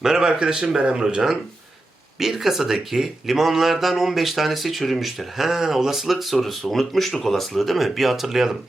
Merhaba arkadaşım ben Emre Can. Bir kasadaki limonlardan 15 tanesi çürümüştür. Ha olasılık sorusu. Unutmuştuk olasılığı değil mi? Bir hatırlayalım.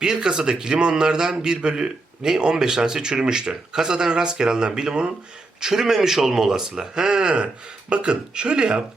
Bir kasadaki limonlardan 1 bölü ne 15 tanesi çürümüştür. Kasadan rastgele alınan bir limonun çürümemiş olma olasılığı. Ha bakın şöyle yap.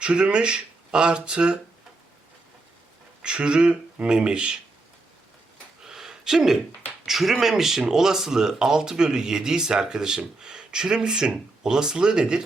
Çürümüş artı çürümemiş. Şimdi çürümemişin olasılığı 6 bölü 7 ise arkadaşım çürümüşün olasılığı nedir?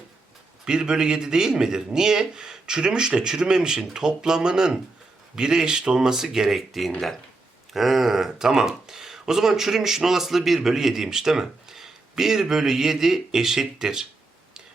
1 bölü 7 değil midir? Niye? Çürümüşle çürümemişin toplamının 1'e eşit olması gerektiğinden. Ha, tamam. O zaman çürümüşün olasılığı 1 bölü 7'ymiş değil mi? 1 bölü 7 eşittir.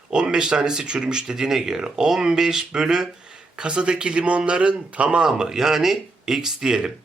15 tanesi çürümüş dediğine göre 15 bölü kasadaki limonların tamamı yani x diyelim.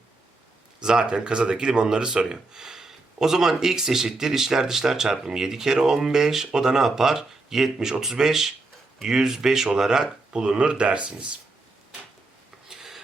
Zaten kasadaki limonları soruyor. O zaman x eşittir içler dışlar çarpımı 7 kere 15 o da ne yapar? 70 35 105 olarak bulunur dersiniz.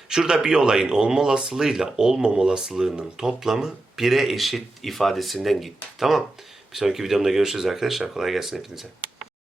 Şurada bir olayın olma olasılığıyla olmama olasılığının toplamı 1'e eşit ifadesinden gitti. Tamam. Bir sonraki videomda görüşürüz arkadaşlar. Kolay gelsin hepinize.